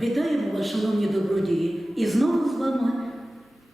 Вітаємо вас, шановні добродії! І знову з вами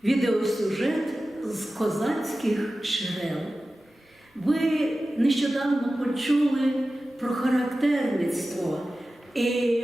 відеосюжет з козацьких джерел. Ви нещодавно почули про характерництво і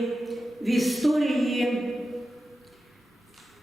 в історії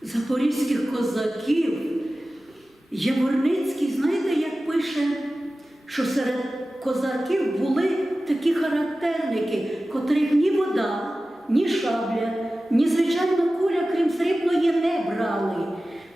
запорізьких козаків Яворницький, знаєте, як пише, що серед козаків були такі характерники, котрих ні вода, ні шабля, ні звичайна куля, крім срібної, не брали.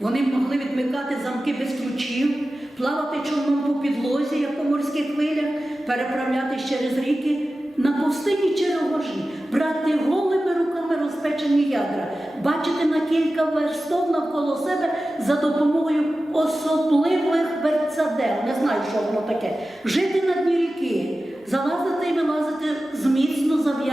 Вони могли відмикати замки без ключів, плавати човном по підлозі, як по морських хвилях, переправлятись через ріки на пустині чи рогожі, брати голими руками розпечені ядра, бачити на кілька верстов навколо себе за допомогою особливих берцадел. Не знаю, що воно таке. Жити на дні ріки, залазити і вилазити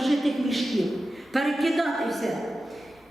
зашитих мішків, перекидатися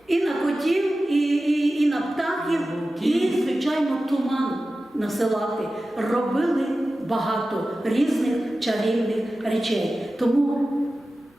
і на котів, і, і, і на птахів, і, звичайно, туман насилати. Робили багато різних чарівних речей. Тому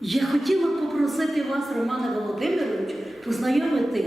я хотіла попросити вас, Романе Володимирович, познайомити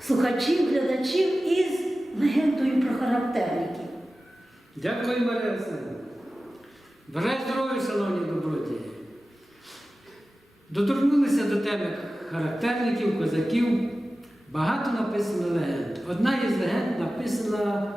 слухачів, глядачів із легендою про характерників. Дякую, Марія Олександрівна. Бажаю здоров'я, шановні добродії. Доторкнулися до теми характерників, козаків. Багато написано легенд. Одна із легенд написана,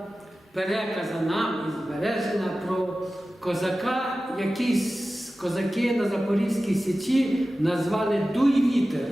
переказана і збережена про козака, який козаки на Запорізькій Січі назвали Дуй вітер.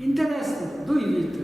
Інтересно, дуй вітер.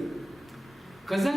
Козак,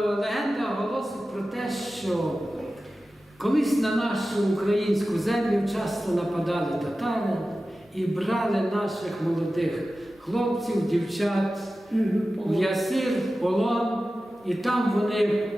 легенда оголосить про те, що колись на нашу українську землю часто нападали татари і брали наших молодих хлопців, дівчат в ясир, в полон, і там вони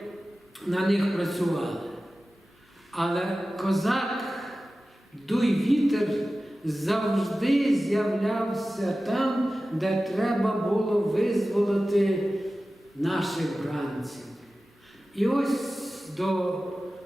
на них працювали. Але козак, дуй вітер, завжди з'являвся там, де треба було визволити наших бранців. І ось до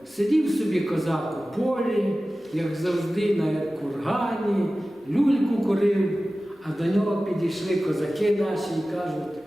сидів собі козак у полі, як завжди на кургані, люльку курив, а до нього підійшли козаки наші і кажуть,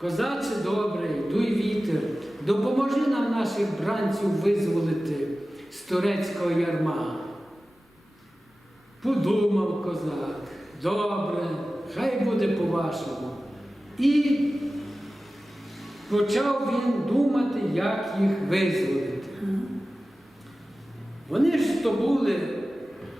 козаче добрий, дуй вітер, допоможи нам наших бранців визволити з турецького ярма. Подумав козак, добре, хай буде по-вашому. І почав він думати, як їх визволити. Вони ж то були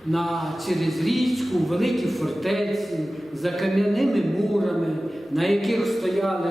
на, через річку, в великій фортеці, за кам'яними мурами, на яких стояли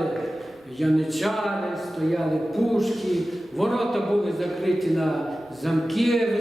яничари, стояли пушки, ворота були закриті на замки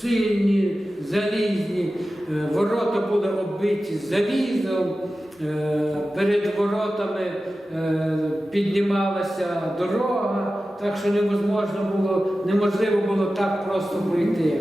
сильні, залізні, е, ворота були оббиті залізом, е, перед воротами е, піднімалася дорога, так що неможливо було, неможливо було так просто пройти.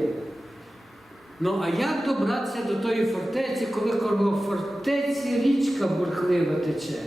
Ну а як добратися до тої фортеці, коли коло фортеці річка бурхлива тече?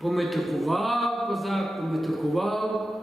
Пометикував козак, пометикував,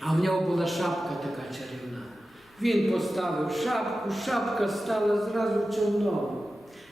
а в нього була шапка така чарівна. Він поставив шапку, шапка стала зразу човном.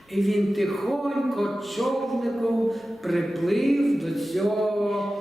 І він тихонько човником приплив до цього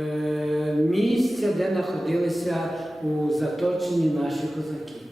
е, місця, де знаходилися у заточенні наші козаки.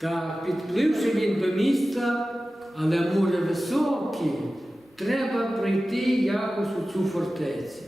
Так, підпливши він до міста, але море високе, треба прийти якось у цю фортецю.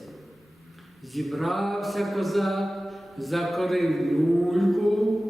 Зібрався козак, закорив люльку,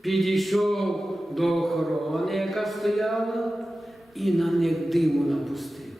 підійшов до охорони, яка стояла, і на них диму напустив.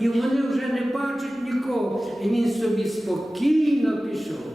І вони вже не бачать нікого. І він собі спокійно пішов.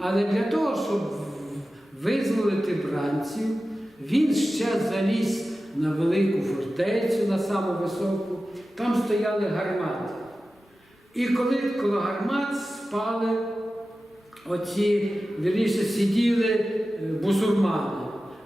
Але для того, щоб визволити бранців, він ще заліз на велику фортецю, на саму високу, там стояли гармати. І коли коло гармат спали оці, вірніше, сиділи е, бусурмани,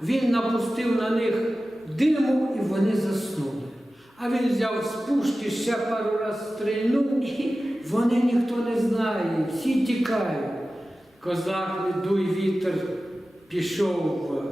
він напустив на них диму і вони заснули. А він взяв з пушки ще пару разів стрільнув, і вони ніхто не знає, всі тікають. Козак, дуй вітер, пішов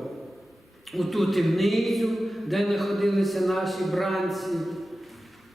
в- у ту темницю, де знаходилися наші бранці.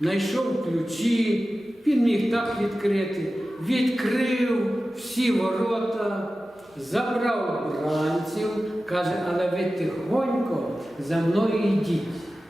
знайшов ключі, він міг так відкрити, відкрив всі ворота, забрав бранців, каже, але ви тихонько за мною йдіть.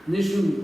Не шуміть.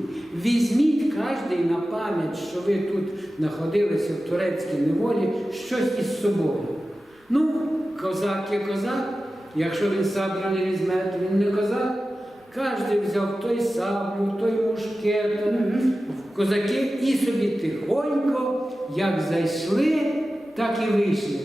Візьміть кожний на пам'ять, що ви тут знаходилися в турецькій неволі, щось із собою. Ну, козак є козак, якщо він саблю не візьме, то він не козак. Кожен взяв той саблю, той мушкет, козаки і собі тихонько, як зайшли, так і вийшли.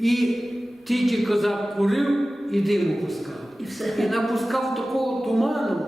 І тільки козак курив і диму пускав. І все. І напускав такого туману,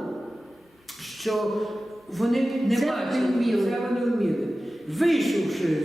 що вони не Це бачили, вміли. це вони вміли. Вийшовши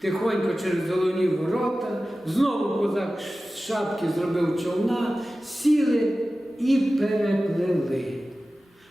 тихонько через головні ворота, знову козак з шапки зробив човна, сіли і переплили.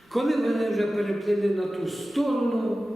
Коли вони вже переплили на ту сторону,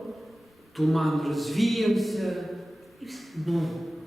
туман розвіявся. Ну,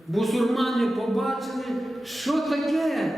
бусурмани побачили, що таке.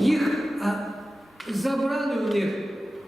Їх а, забрали в них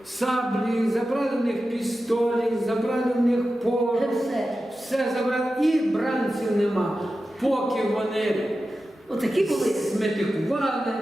саблі, забрали в них пістолі, забрали в них порох, все. все забрали, і бранців нема. Поки вони Отакі були. сметикували,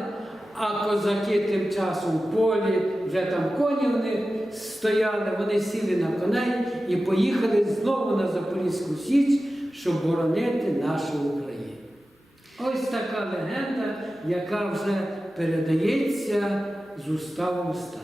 а козаки тим часом в полі, вже там коні в них стояли, вони сіли на коней і поїхали знову на Запорізьку Січ, щоб боронити нашу Україну. Ось така легенда, яка вже передається з уста в уста.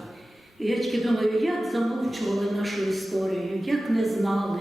Я тільки думаю, як замовчували нашу історію, як не знали,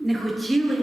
не хотіли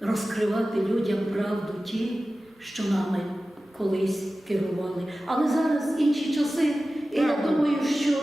розкривати людям правду ті, що нами колись керували. Але зараз інші часи, і я думаю, що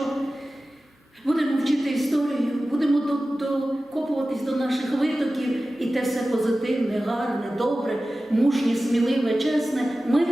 будемо вчити історію, будемо докопуватись до наших витоків, і те все позитивне, гарне, добре, мужнє, сміливе, чесне. Ми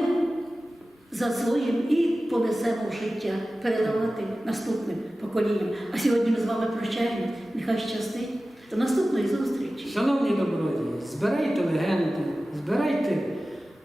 засвоїмо і понесемо в життя, передавати наступним поколінням. А сьогодні ми з вами прощаємо. Нехай щастить. До наступної зустрічі. Шановні добродії, збирайте легенди, збирайте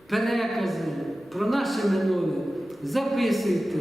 перекази про наше минуле, записуйте,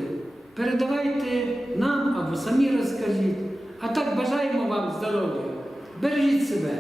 передавайте нам або самі розкажіть. А так бажаємо вам здоров'я. Бережіть себе,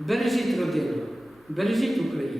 бережіть родину, бережіть Україну.